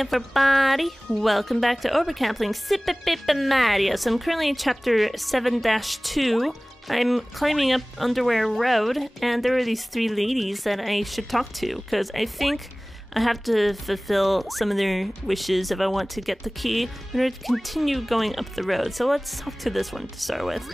everybody! Welcome back to Overcampling Super Paper Mario. So I'm currently in chapter 7-2. I'm climbing up Underwhere Road, and there are these three ladies that I should talk to, because I think I have to fulfill some of their wishes if I want to get the key in order to continue going up the road. So let's talk to this one to start with.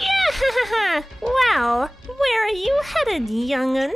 Yeah, well, where are you headed, young'un?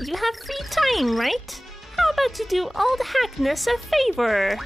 You have free time, right? How about you do old Hagnes a favor?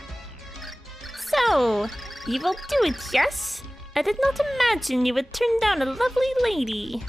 So, you will do it, yes? I did not imagine you would turn down a lovely lady.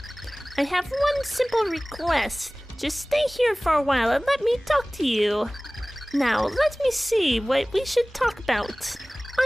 I have one simple request. Just stay here for a while and let me talk to you. Now, let me see what we should talk about.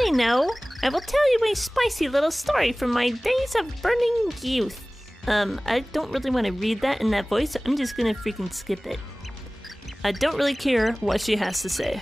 I know. I will tell you a spicy little story from my days of burning youth. Um, I don't really want to read that in that voice. I'm just gonna freaking skip it. I don't really care what she has to say.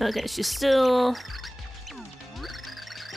Okay, she's still.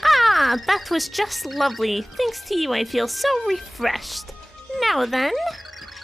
Ah, that was just lovely. Thanks to you, I feel so refreshed. Now then,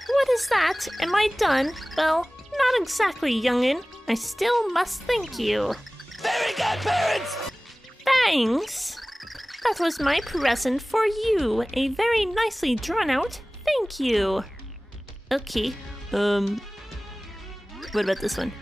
what is that? Am I done? Well, not exactly, youngin. I still must thank you. Very good, parents! Thanks. That was my present for you. A very nicely drawn out thank you. Okay. Um. What about this one?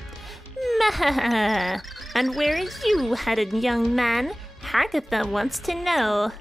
And where are you headed, young man? Hagatha wants to know.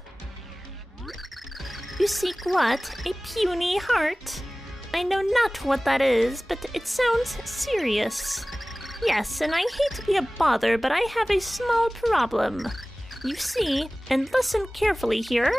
You seek what? A puny heart? I know not what that is, but it sounds serious. Yes, and I hate to be a bother, but I have a small problem. You see, and listen carefully here,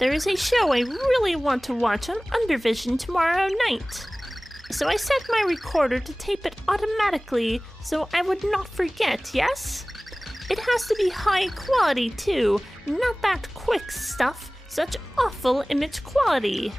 there is a show I really want to watch on Undervision tomorrow night. So I set my recorder to tape it automatically so I would not forget, yes? It has to be high quality too, not that quick stuff, such awful image quality.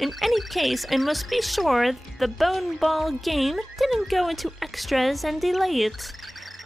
In any case, I must be sure the Bone Ball game didn't go into extras and delay it.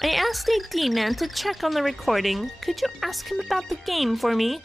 I asked a D-man to check on the recording. Could you ask him about the game for me?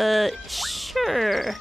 Uh, sure.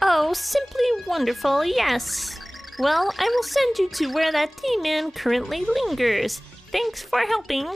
Oh, simply wonderful, yes. Well, I will send you to where that D-man currently lingers. Thanks for helping.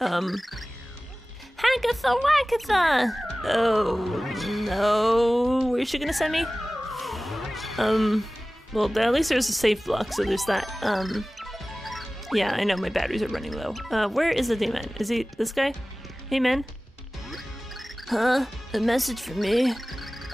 Um... Hagatha Wagatha! Oh, no. Where's she gonna send me? Um, well, at least there's a safe block, so there's that. Um, yeah, I know my batteries are running low. Uh, where is the D-man? Is he this guy? Hey, man. Huh? A message from me?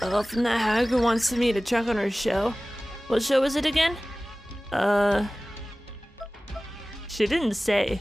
Oh, from that hag who wants me to check on her show. What show is it again? Uh... She didn't say.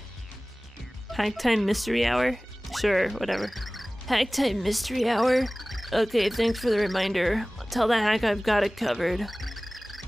Time Mystery Hour? Sure, whatever. Time Mystery Hour? Okay, thanks for the reminder. I'll tell the hack I've got it covered.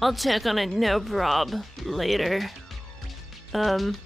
I'll check on it, no prob. Later. Um...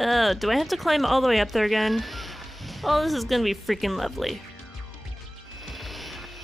Oh, do I have to climb all the way up there again? Oh, this is gonna be freaking lovely.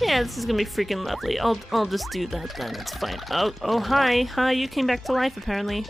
Yeah, this is gonna be freaking lovely. I'll I'll just do that then. It's fine. Oh oh hi hi. You came back to life apparently.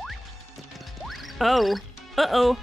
Oh uh oh.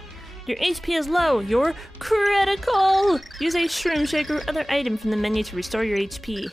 Your HP is low. You're critical. Use a shroom shaker or other item from the menu to restore your HP.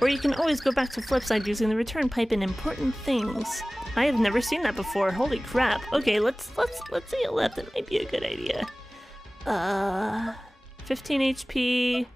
Or you can always go back to Flipside using the return pipe in important things. I have never seen that before. Holy crap. Okay, let's let's let's see a left. That might be a good idea. Uh 15 HP,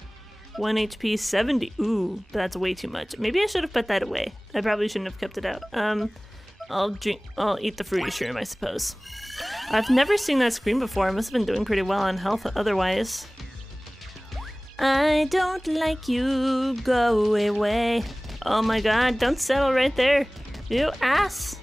1 HP, 70. Ooh, that's way too much. Maybe I should have put that away. I probably shouldn't have kept it out. Um, I'll drink. I'll eat the fruity shroom, I suppose. I've never seen that screen before. I must have been doing pretty well on health otherwise. I don't like you. Go away. Oh my god, don't settle right there. You ass.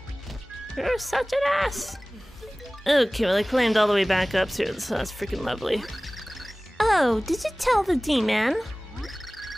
You're such an ass. Okay, well I climbed all the way back up, so that's freaking lovely. Oh, did you tell the D-Man?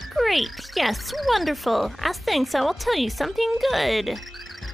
Great, yes, wonderful. As thanks, I will tell you something good.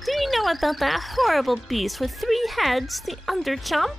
Do you know about that horrible beast with three heads, the Underchomp?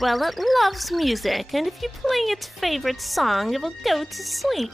Well, it loves music, and if you play its favorite song, it will go to sleep.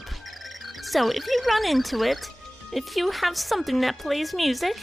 So if you run into it, if you have something that plays music,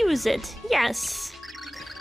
use it, yes.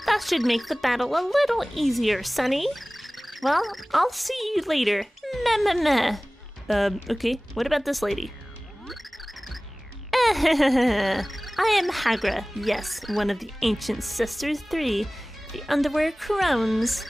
That should make the battle a little easier, Sonny. Well, I'll see you later. Meh meh meh. Um, okay, what about this lady? I am Hagra, yes, one of the ancient sisters three, the Underwhere crowns.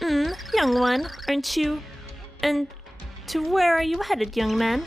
Hmm, young one, aren't you? And to where are you headed, young man?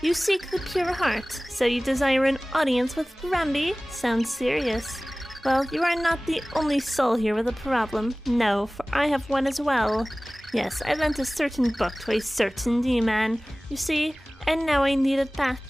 You seek the pure heart, so you desire an audience with Grambi? Sounds serious. Well, you are not the only soul here with a problem. No, for I have one as well. Yes, I lent a certain book to a certain demon, you see, and now I need it back.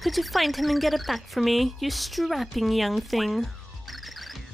Could you find him and get it back for me, you strapping young thing?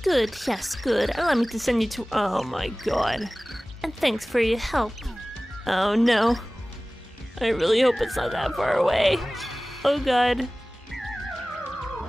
Good, yes, good. Allow me to send you to. Oh my god. And thanks for your help. Oh no. I really hope it's not that far away. Oh god.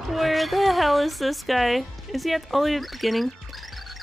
Where the hell is this guy? Is he at all the beginning?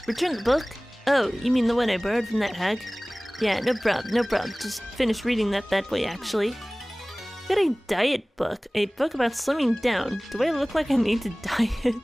Return the book? Oh, you mean the one I borrowed from that hag? Yeah, no problem, no problem. Just finished reading that bad boy, actually. Got a diet book, a book about slimming down. Do I look like I need to diet?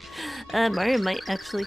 uh, Mario might, actually.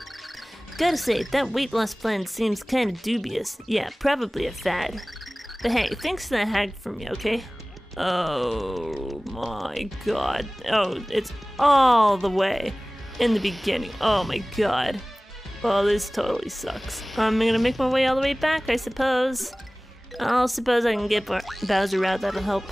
Gotta say, that weight loss plan seems kinda dubious. Yeah, probably a fad. But hey, thanks to that hag for me, okay? Oh my god. Oh, it's all the way in the beginning. Oh my god. Well, this totally sucks. I'm gonna make my way all the way back, I suppose. I'll suppose I can get Bowser out, that'll help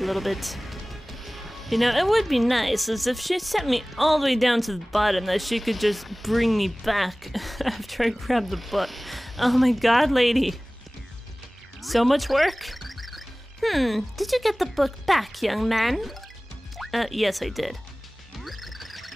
a little bit. You know, it would be nice as if she sent me all the way down to the bottom that she could just bring me back after I grab the book. Oh my god, lady. So much work? Hmm, did you get the book back, young man? Uh, yes, I did.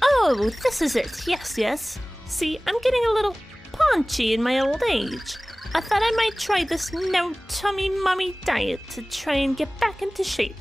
Oh, this is it. Yes, yes. See, I'm getting a little paunchy in my old age. I thought I might try this no tummy mummy diet to try and get back into shape.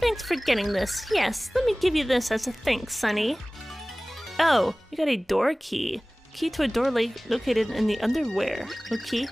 Thanks for getting this. Yes, let me give you this as a thanks, Sonny. Oh, you got a door key. Key to a door located in the Underwhere. Okay.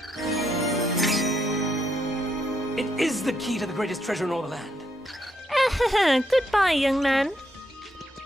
It is the key to the greatest treasure in all the land. Goodbye, young man.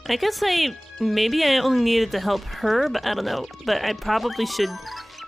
I guess I maybe I only needed to help her, but I don't know. But I probably should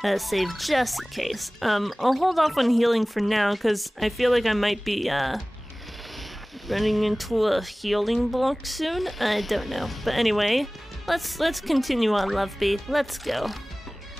uh, save just in case. Um, I'll hold off on healing for now because I feel like I might be uh, running into a healing block soon. I don't know, but anyway, let's let's continue on, Luvbi. Let's go.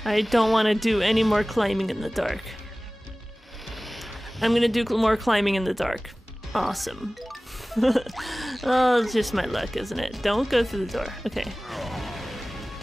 I don't want to do any more climbing in the dark. I'm gonna do more climbing in the dark. Awesome. oh, it's just my luck, isn't it? Don't go through the door. Okay.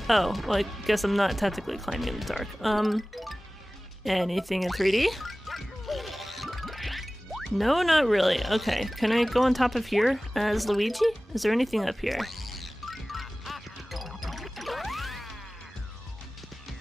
Oh, well, I guess I'm not technically climbing in the dark. Um, anything in 3D? No, not really. Okay, can I go on top of here as Luigi? Is there anything up here?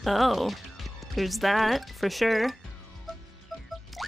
Oh, there's that, for sure.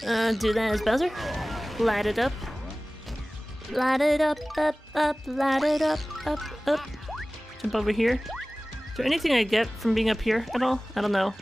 Uh, do that as Bowser. Light it up. It up, up, up, it up, up, up. Jump over here. Is there anything I get from being up here at all? I don't know.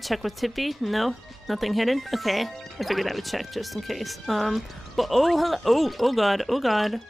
Check with Tippi? No? Nothing hidden? Okay. I figured I would check just in case. Um, but oh, hello. Oh, oh god, oh god.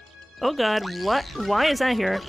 Oh god, what? Why is that here?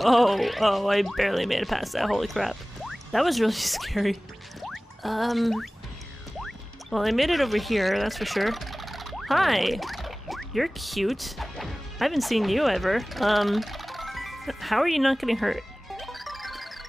Oh, oh, I barely made it past that. Holy crap. That was really scary. Um, well, I made it over here, that's for sure. Hi! You're cute. I haven't seen you ever. Um, how are you not getting hurt?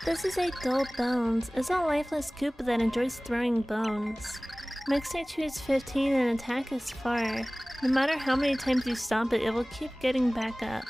This is a dull bones. It's a lifeless Koopa that enjoys throwing bones. Max HP is 15 and attack is far. No matter how many times you stomp it, it will keep getting back up.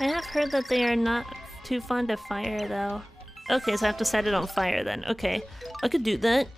I have heard that they are not too fond of fire though. Okay, so I have to set it on fire then. Okay, I could do that.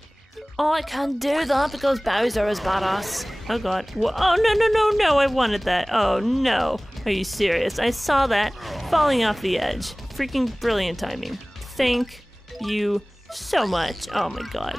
Oh, I can't do that because Bowser is badass. Oh god. Oh, no, no, no, no, I wanted that. Oh, no. Are you serious? I saw that falling off the edge. Freaking brilliant timing. Thank you so much. Oh my god.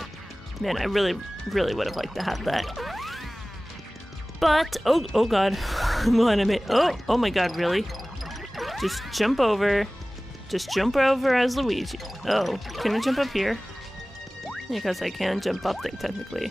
Man, I really, really would have liked to have that. But, oh, oh god. I'm Oh, oh my god, really? Just jump over. Just jump over as Luigi. Oh, can I jump up here? Because I can jump up there, technically.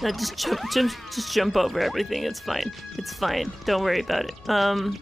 Just jump, jump, just jump over everything. It's fine. It's fine. Don't worry about it. Um,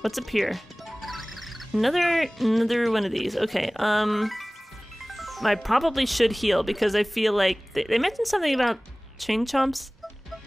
what's up here? Another, another one of these. Okay. Um, I probably should heal because I feel like they, they mentioned something about chain chomps.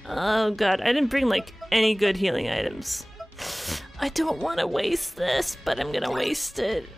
Oh god, I didn't bring like any good healing items. I don't want to waste this, but I'm gonna waste it.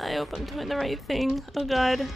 I hope I'm doing the right thing. Oh god.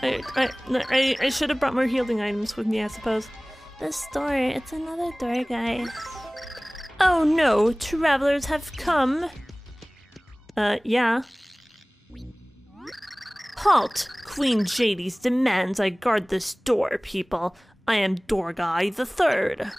I, I, I, I should have brought more healing items with me, I suppose. This door, it's another door guy. Oh no, travelers have come. Uh, yeah. Halt! Queen Jaydes demands I guard this door, people. I am Door Guy the Third.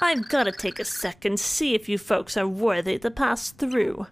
I've gotta take a second, see if you folks are worthy to pass through.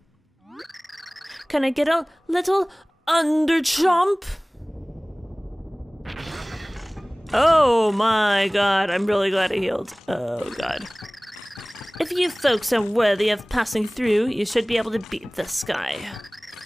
Can I get a little underchomp? Oh my god, I'm really glad I healed. Oh god. If you folks are worthy of passing through, you should be able to beat this guy.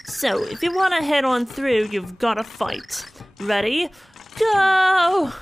So, if you want to head on through, you've got to fight. Ready? Go!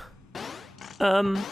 Um.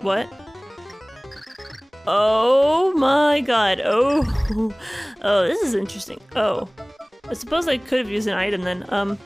What? Oh my god. Oh. Oh, this is interesting. Oh. I suppose I could have used an item then. Um.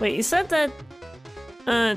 Wait, you said that. Uh,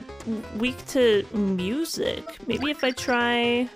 weak to music. Maybe if I try.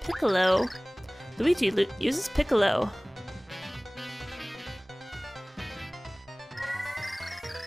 Piccolo. Luigi uses Piccolo.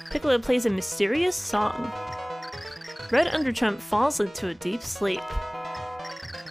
Piccolo plays a mysterious song. Red Underchomp falls into a deep sleep.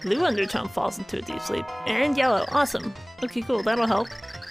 Blue Underchomp falls into a deep sleep. And yellow. Awesome. Okay, cool. That'll help.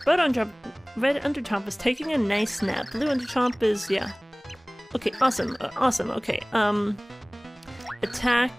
Red Underchomp, Red Underchomp is taking a nice nap. Blue Underchomp is, yeah. Okay, awesome. Uh, awesome. Okay. Um, attack.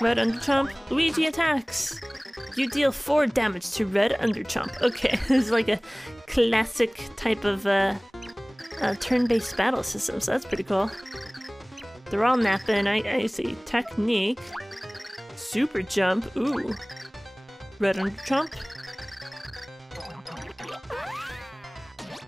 Red Underchomp. Luigi attacks. You deal 4 damage to Red Underchomp. Okay, this is like a classic type of uh, uh, turn-based battle system, so that's pretty cool. They're all napping. I, I see. Technique. Super jump. Ooh. Red Underchomp.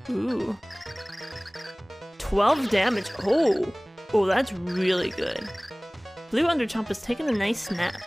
Ooh. 12 damage. Oh. Oh, that's really good. Blue Underchomp is taking a nice nap.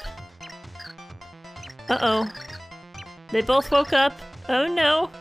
Uh-oh. They both woke up. Oh no.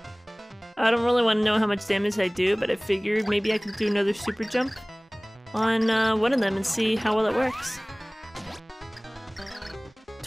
I don't really want to know how much damage I do, but I figured maybe I could do another super jump on uh, one of them and see how well it works.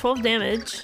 12 damage.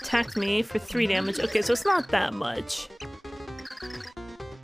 Attacked me for 3 damage. Okay, so it's not that much.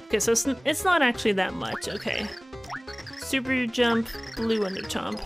Okay, so it's, it's not actually that much. Okay. Super jump, blue underchomp.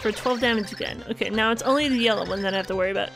for 12 damage again. Okay, now it's only the yellow one that I have to worry about.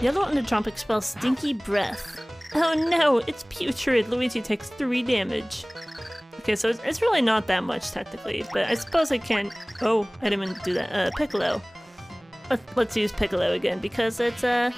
Yellow Underchomp expels Stinky Breath. Oh no, it's putrid. Luigi takes 3 damage. Okay, so it's really not that much technically, but I suppose I can... Oh, I didn't even do that. Uh, Piccolo. Let's use Piccolo again because it's uh,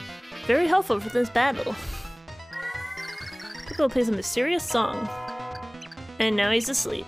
very helpful for this battle. Piccolo plays a mysterious song. And now he's asleep.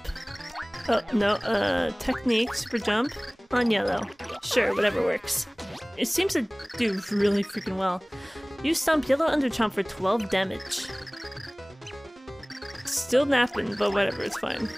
Oh, no, uh, technique, super jump on yellow. Sure, whatever works. It seems to do really freaking well. You stomp Yellow Underchomp for 12 damage. Still napping, but whatever, it's fine.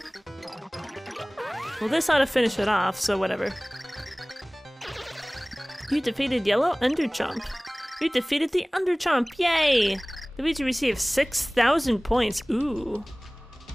Well, this ought to finish it off, so whatever. You defeated Yellow Underchomp. You defeated the Underchomp, yay! Luigi received 6,000 points, ooh.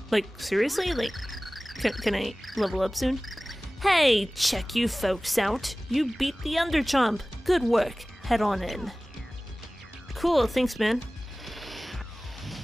Like, seriously? Like, can, can I level up soon? Hey, check you folks out. You beat the Underchomp. Good work. Head on in. Cool, thanks, man.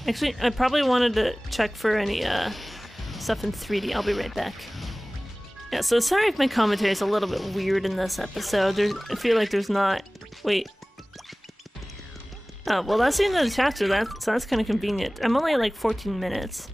Actually, I probably wanted to check for any uh, stuff in 3D. I'll be right back. Yeah, so sorry if my commentary is a little bit weird in this episode. There's, I feel like there's not... Wait. Oh, well that's the end of the chapter, that, so that's kind of convenient. I'm only like 14 minutes.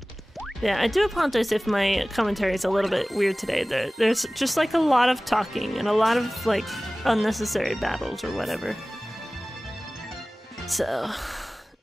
Yeah, I do apologize if my commentary is a little bit weird today. There, there's just like a lot of talking and a lot of like unnecessary battles or whatever. So,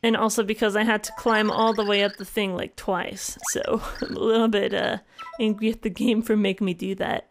and also because I had to climb all the way up the thing like twice, so I'm a little bit uh, angry at the game for making me do that.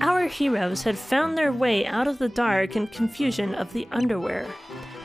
Our heroes had found their way out of the dark and confusion of the Underwhere.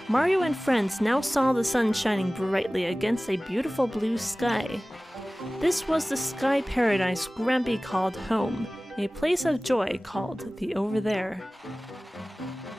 Mario and friends now saw the sun shining brightly against a beautiful blue sky. This was the sky paradise Grambi called home, a place of joy called the Over There.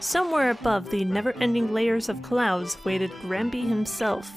Somewhere above the never-ending layers of clouds waited Grambi himself.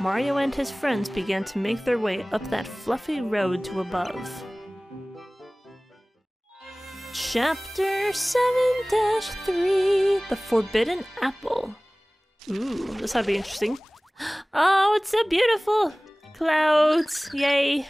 Mario and his friends began to make their way up that fluffy road to above. Chapter 7-3, The Forbidden Apple. Ooh, this ought to be interesting. Oh, it's so beautiful! Clouds, yay.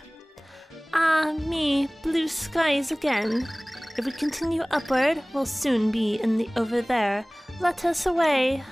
Ah, me, blue skies again. If we continue upward, we'll soon be in the over there. Let us away.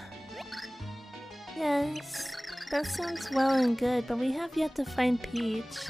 Yes, that sounds well and good, but we have yet to find Peach.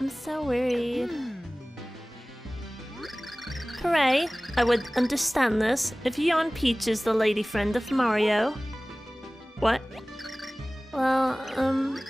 I'm so worried. Hooray! I would understand this if yon Peach is the lady friend of Mario. What? Well, um...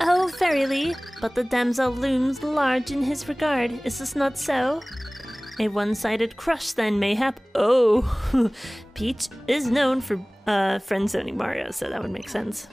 Oh, verily, but the damsel looms large in his regard, is this not so? A one-sided crush then, mayhap? Oh, Peach is known for uh, friend-zoning Mario, so that would make sense.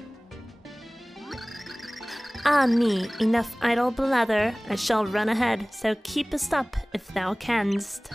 Ah me, enough idle blather, I shall run ahead, so keepest up if thou canst.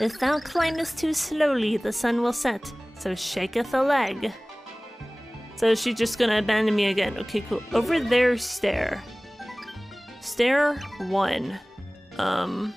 If thou climbest too slowly, the sun will set, so shaketh a leg. So she's just gonna abandon me again. Okay, cool. Over there, stair. Stair one. Um.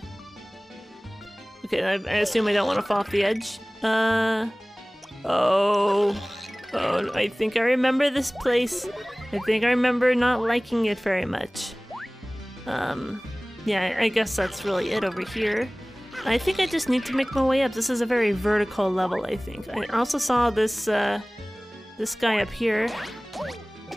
Okay, I, I assume I don't want to fall off the edge. Uh. Oh. Oh, I think I remember this place. I think I remember not liking it very much. Um. Yeah, I guess that's really it over here. I think I just need to make my way up. This is a very vertical level, I think. I also saw this, uh, this guy up here.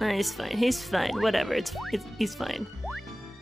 Nah, he's fine. He's fine. Whatever. It's, it's he's fine.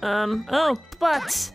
Um. Oh, butts!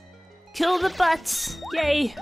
Kill the butts! Yay!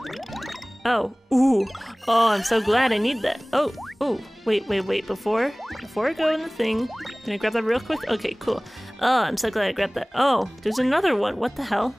Oh. Ooh. Oh, I'm so glad I need that. Oh. Oh. Wait. Wait. Wait. Before before I go in the thing, can I grab that real quick? Okay. Cool. Oh, I'm so glad I grabbed that. Oh, there's another one. What the hell?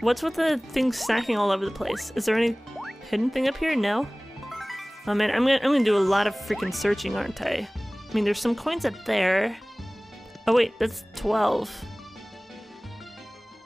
What's with the things stacking all over the place? Is there any hidden thing up here? No. Oh man, I'm gonna I'm gonna do a lot of freaking searching, aren't I? I mean, there's some coins up there. Oh wait, that's 12.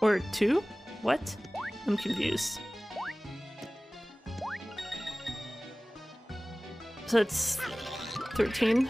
Or two? What? I'm confused. So it's 13.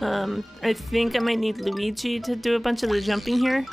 Um, I think I might need Luigi to do a bunch of the jumping here.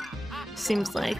Seems like.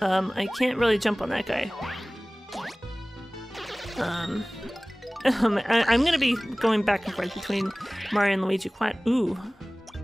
Um, I can't really jump on that guy. Um, um I, am gonna be going back and forth between Mario and Luigi quite- ooh.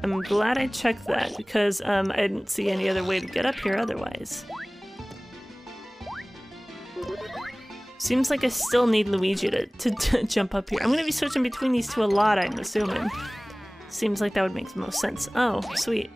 I'm glad I checked that because um, I didn't see any other way to get up here otherwise. Seems like I still need Luigi to, to, to jump up here. I'm gonna be switching between these two a lot, I'm assuming. Seems like that would make the most sense. Oh, sweet.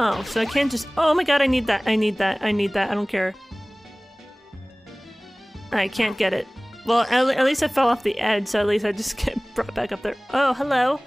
Oh, so I can't just- oh my god, I need that, I need that, I need that, I don't care. I can't get it. Well, at, least I fell off the edge, so at least I just get brought back up there. Oh, hello!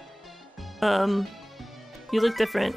Um, you look different.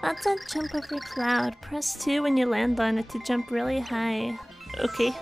That's a jump over cloud. Press 2 when you land on it to jump really high. Okay.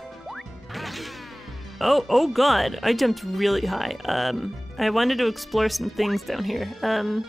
Oh, oh god, I jumped really high. Um, I wanted to explore some things down here. Um,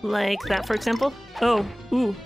like that, for example. Oh, ooh.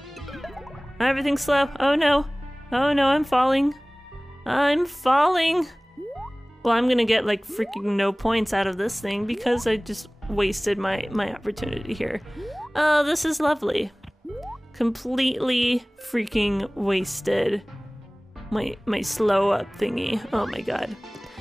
Everything's slow. Oh no. Oh no, I'm falling. I'm falling. Well, I'm gonna get like freaking no points out of this thing because I just wasted my, my opportunity here. Oh, this is lovely. Completely freaking wasted my my slow up thingy. Oh my god.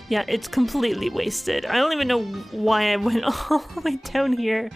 Yeah, it's completely wasted. I don't even know why I went all the way down here.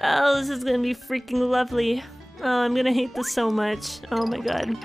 Oh, this is gonna be freaking lovely. Oh, I'm gonna hate this so much. Oh my god.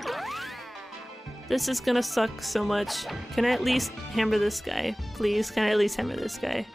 This is gonna suck so much. Can I at least hammer this guy? Please, can I at least hammer this guy?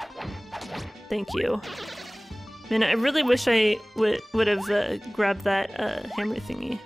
Thank you. Man, I really wish I would would have uh, grabbed that uh, hammer thingy.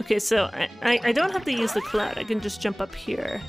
Okay, so I, I, I don't have to use the cloud. I can just jump up here.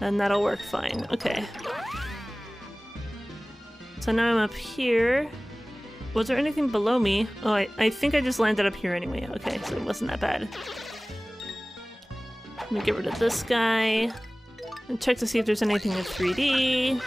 And that'll work fine. Okay. So now I'm up here. Was there anything below me? Oh, I, I think I just landed up here anyway. Okay, so it wasn't that bad. Let me get rid of this guy. And check to see if there's anything in 3D.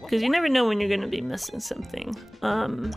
Because you never know when you're going to be missing something. Um,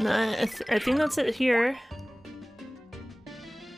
nah, I, th I think that's it here.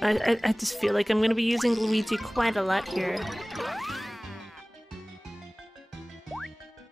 I, I, I just feel like I'm going to be using Luigi quite a lot here.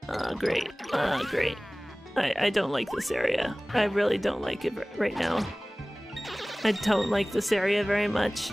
Oh, great. Oh, great. I, I don't like this area. I really don't like it right now. I don't like this area very much.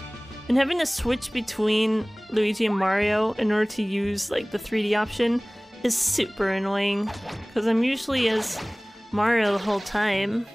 And having to switch between Luigi and Mario in order to use like the 3D option is super annoying. Because I'm usually as Mario the whole time.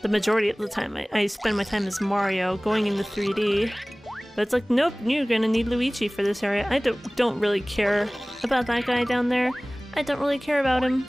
The majority of the time I, I spend my time as Mario going into 3D. But it's like, nope, you're gonna need Luigi for this area. I don't, don't really care about that guy down there. I don't really care about him.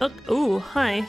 Oh, ooh, hi.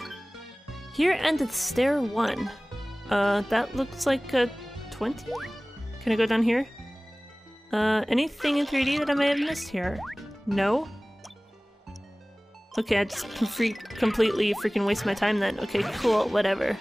Here endeth stair one. Uh, that looks like a 20? Can I go down here? Uh, anything in 3D that I may have missed here? No? Okay, I just completely freaking waste my time then. Okay, cool, whatever.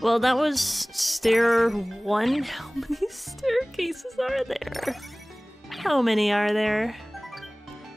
Well, that was stair one. How many staircases are there? How many are there?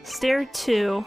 Stair two.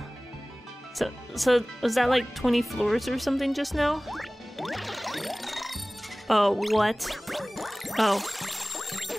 So, so was that like 20 floors or something just now? Oh, what? Oh.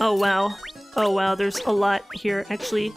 Oh, wow. Oh, wow, there's a lot here, actually.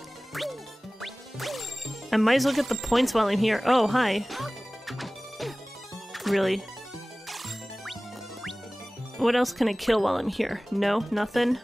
I might as well get the points while I'm here. Oh, hi. Really? What else can I kill while I'm here? No? Nothing?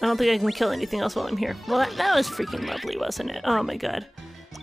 I don't think I can kill anything else while I'm here. Well, that, that was freaking lovely, wasn't it? Oh my god.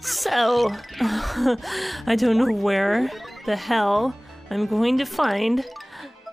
So, I don't know where the hell I'm going to find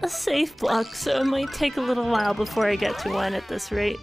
a safe block, so it might take a little while before I get to one at this rate.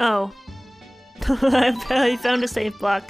Oh. I found a safe block.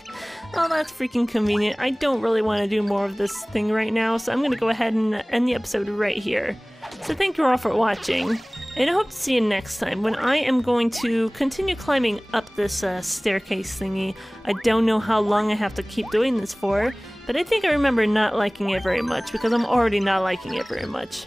Oh, that's freaking convenient. I don't really want to do more of this thing right now, so I'm going to go ahead and end the episode right here. So thank you all for watching, and I hope to see you next time when I am going to continue climbing up this uh, staircase thingy. I don't know how long I have to keep doing this for, but I think I remember not liking it very much because I'm already not liking it very much.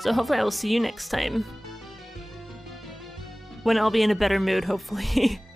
So hopefully I will see you next time. When I'll be in a better mood, hopefully.